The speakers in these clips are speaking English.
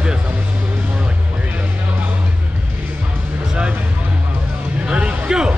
like this. I want you to go a little more like, there you go. This side. Ready, go!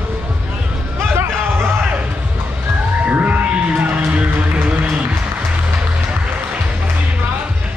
Ryan Ballinger with the win.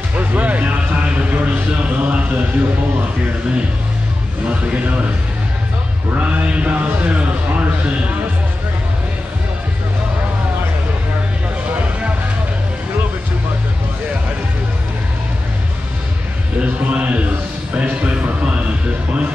Where's It's Ray? now time for Jordan Silva. They'll have to do a pull-up here in a minute. Unless we get noticed. Ryan Ballesteros, Arson. This one is basically for fun at this point.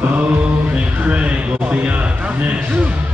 Bo and Craig will be up next.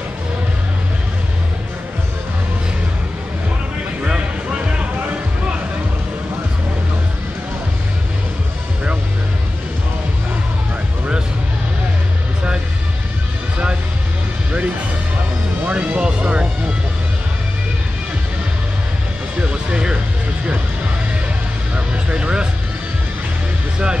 Side.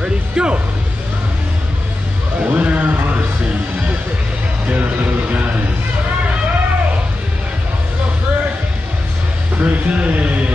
Ready? Go! Winner Arson. Get up those guys. Craig Day,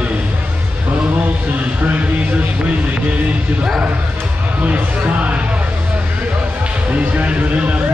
Bo Holton, Craig Jesus win to get into the fourth place spot. These guys would end up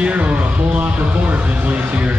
here or a pull off for fourth in place here.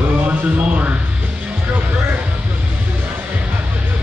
Who wants some more?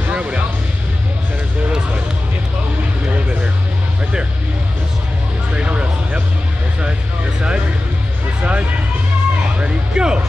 Grab it out. Center's a little this way. Give me a little bit here. Right there. Straighten the wrist. Yep. Both sides. This side. This side. Ready. Go!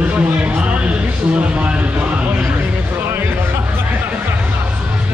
This will solidify the bottom.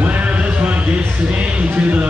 Winner of this one gets into the,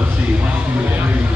let's see, one, two, three.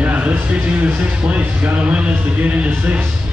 Yeah, this gets you into sixth place. You gotta win this to get into sixth.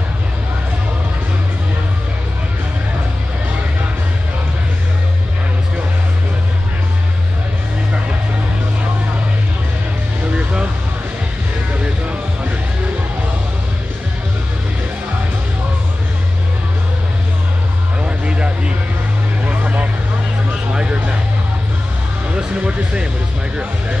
grip, okay?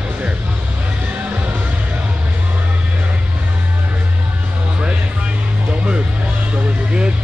Right there. Right. Don't move. Go with your good.